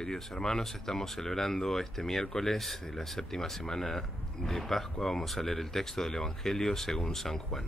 queridos hermanos. Estamos celebrando este miércoles de la séptima semana de Pascua. Vamos a leer el texto del Evangelio según San Juan.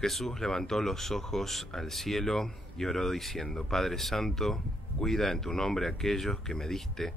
Jesús levantó los ojos al cielo y oró diciendo, Padre Santo, cuida en tu nombre a aquellos que me diste,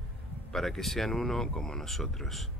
para que sean uno como nosotros.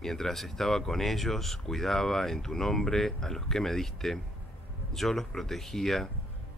Mientras estaba con ellos, cuidaba en tu nombre a los que me diste, yo los protegía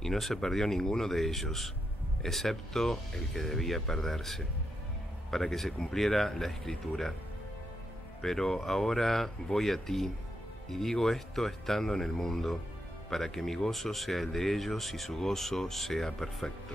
y no se perdió ninguno de ellos excepto el que debía perderse, para que se cumpliera la escritura. Pero ahora voy a ti, y digo esto estando en el mundo, para que mi gozo sea el de ellos y su gozo sea perfecto.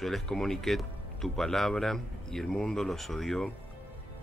Yo les comuniqué tu palabra, y el mundo los odió,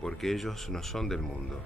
porque ellos no son del mundo,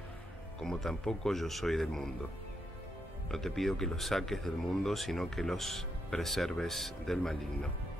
como tampoco yo soy del mundo. No te pido que los saques del mundo, sino que los preserves del maligno.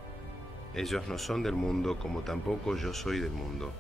Ellos no son del mundo como tampoco yo soy del mundo.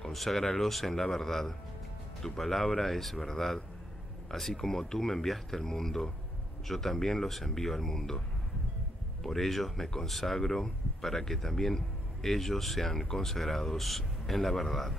Conságralos en la verdad. Tu palabra es verdad. Así como tú me enviaste al mundo, yo también los envío al mundo. Por ellos me consagro para que también ellos sean consagrados en la verdad.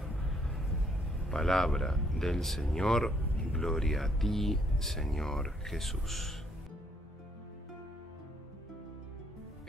Palabra del Señor, gloria a ti, Señor Jesús.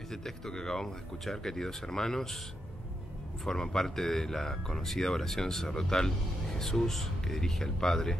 Este texto que acabamos de escuchar, queridos hermanos, forma parte de la conocida oración sacerdotal de Jesús que dirige al Padre.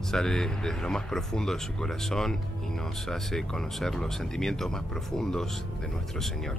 Sale desde lo más profundo de su corazón y nos hace conocer los sentimientos más profundos de nuestro Señor.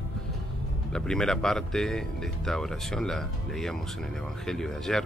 La primera parte de esta oración la leíamos en el Evangelio de ayer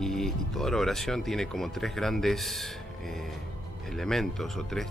y, toda la oración tiene como tres grandes eh, elementos o tres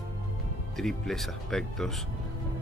triples aspectos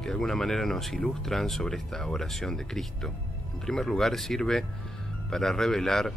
de alguna manera nos ilustran sobre esta oración de Cristo. En primer lugar, sirve para revelar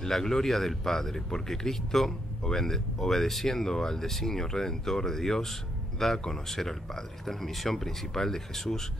la gloria del Padre, porque Cristo, obedeciendo al designio redentor de Dios, da a conocer al Padre. Esta es la misión principal de Jesús,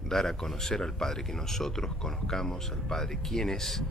dar a conocer al Padre, que nosotros conozcamos al Padre. ¿Quién es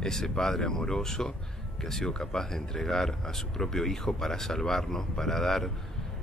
ese Padre amoroso que ha sido capaz de entregar a su propio Hijo para salvarnos, para dar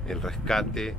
el rescate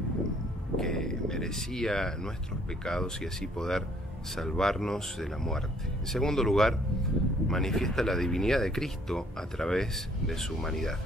que merecía nuestros pecados y así poder salvarnos de la muerte. En segundo lugar, manifiesta la divinidad de Cristo a través de su humanidad.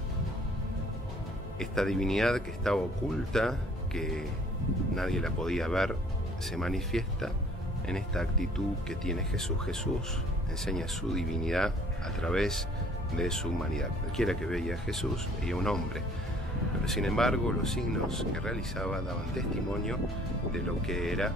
Esta divinidad que estaba oculta, que nadie la podía ver, se manifiesta en esta actitud que tiene Jesús. Jesús enseña su divinidad a través de su humanidad. Cualquiera que veía a Jesús veía un hombre pero sin embargo los signos que realizaba daban testimonio de lo que era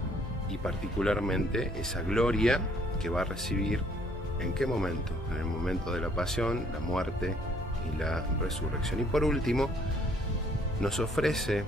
y particularmente esa gloria que va a recibir en qué momento, en el momento de la pasión, la muerte y la resurrección. Y por último, nos ofrece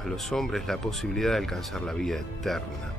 a los hombres la posibilidad de alcanzar la vida eterna,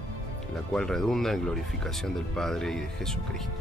la cual redunda en glorificación del Padre y de Jesucristo.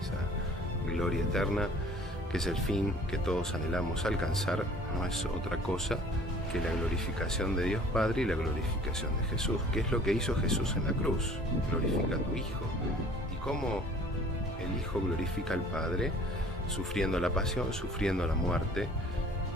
Esa gloria eterna que es el fin que todos anhelamos alcanzar, no es otra cosa que la glorificación de Dios Padre y la glorificación de Jesús. ¿Qué es lo que hizo Jesús en la cruz? Glorifica a tu Hijo. ¿Y cómo el Hijo glorifica al Padre? Sufriendo la pasión, sufriendo la muerte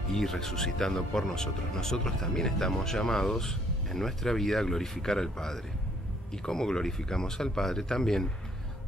y resucitando por nosotros. Nosotros también estamos llamados en nuestra vida a glorificar al Padre. ¿Y cómo glorificamos al Padre? También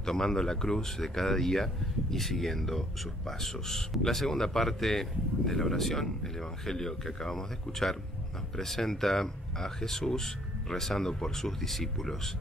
tomando la cruz de cada día y siguiendo sus pasos. La segunda parte de la oración, el Evangelio que acabamos de escuchar, nos presenta a Jesús rezando por sus discípulos,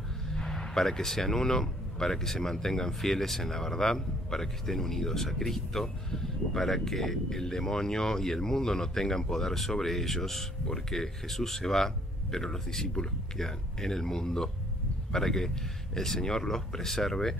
para que sean uno, para que se mantengan fieles en la verdad, para que estén unidos a Cristo, para que el demonio y el mundo no tengan poder sobre ellos, porque Jesús se va, pero los discípulos quedan en el mundo para que el Señor los preserve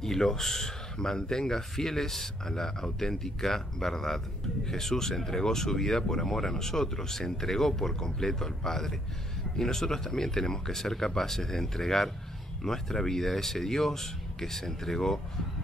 y los mantenga fieles a la auténtica verdad. Jesús entregó su vida por amor a nosotros, se entregó por completo al Padre. Y nosotros también tenemos que ser capaces de entregar nuestra vida a ese Dios que se entregó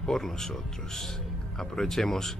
por nosotros. Aprovechemos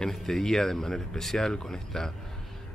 en este día de manera especial con esta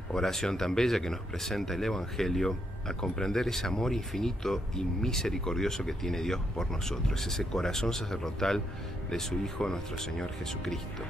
oración tan bella que nos presenta el Evangelio a comprender ese amor infinito y misericordioso que tiene Dios por nosotros, ese corazón sacerdotal de su Hijo nuestro Señor Jesucristo.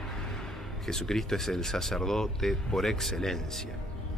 Jesucristo es el sacerdote por excelencia,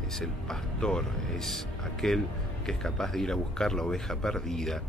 es el pastor, es aquel que es capaz de ir a buscar la oveja perdida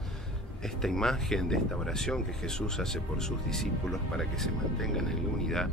esta imagen de esta oración que Jesús hace por sus discípulos para que se mantengan en la unidad,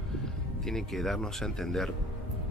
tiene que darnos a entender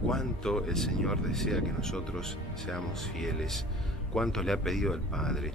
cuánto el Señor desea que nosotros seamos fieles, cuánto le ha pedido el Padre.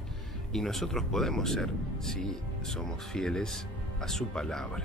Y nosotros podemos ser si somos fieles a su palabra.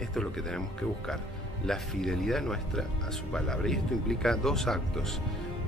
Esto es lo que tenemos que buscar, la fidelidad nuestra a su palabra. Y esto implica dos actos.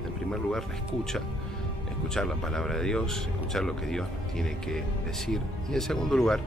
En primer lugar, la escucha, escuchar la palabra de Dios, escuchar lo que Dios tiene que decir. Y en segundo lugar,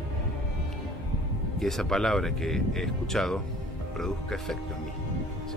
que esa palabra que he escuchado produzca efecto en mí.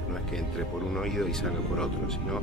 No es que entre por un oído y salga por otro, sino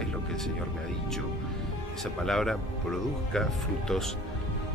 es lo que el Señor me ha dicho. Esa palabra produzca frutos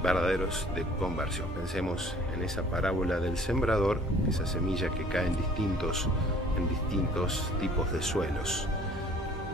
verdaderos de conversión. Pensemos en esa parábola del sembrador, esa semilla que cae en distintos, en distintos tipos de suelos.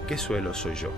¿Qué suelo soy yo?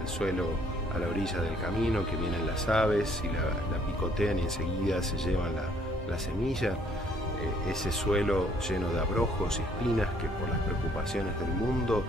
El suelo a la orilla del camino que vienen las aves y la, picotean y enseguida se llevan la, la semilla. Eh, ese suelo lleno de abrojos y espinas que por las preocupaciones del mundo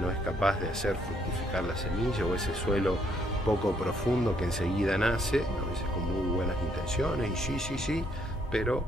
no es capaz de hacer fructificar la semilla o ese suelo poco profundo que enseguida nace, a veces con muy buenas intenciones y sí, sí, sí, pero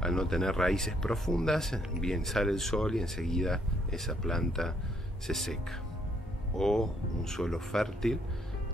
al no tener raíces profundas, bien sale el sol y enseguida esa planta se seca. O un suelo fértil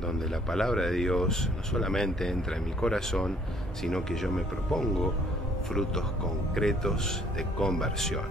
donde la palabra de Dios no solamente entra en mi corazón, sino que yo me propongo frutos concretos de conversión.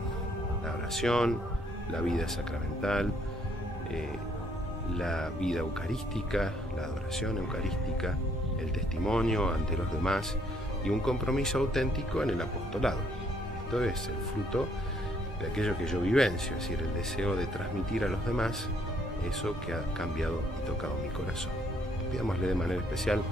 La oración, la vida sacramental, eh, la vida eucarística, la adoración eucarística, el testimonio ante los demás y un compromiso auténtico en el apostolado. Esto es el fruto de aquello que yo vivencio, es decir, el deseo de transmitir a los demás eso que ha cambiado y tocado mi corazón. Pidámosle de manera especial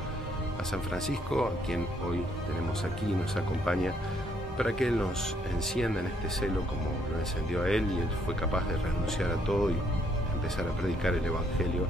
a San Francisco, a quien hoy tenemos aquí y nos acompaña, para que Él nos encienda en este celo como lo encendió a Él y Él fue capaz de renunciar a todo y empezar a predicar el Evangelio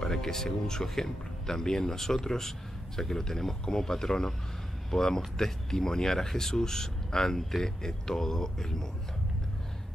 para que según su ejemplo, también nosotros, ya que lo tenemos como patrono, podamos testimoniar a Jesús ante todo el mundo.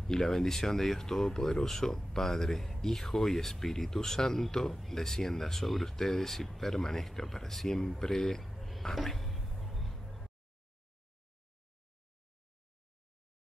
Y la bendición de Dios Todopoderoso, Padre, Hijo y Espíritu Santo, descienda sobre ustedes y permanezca para siempre. Amén.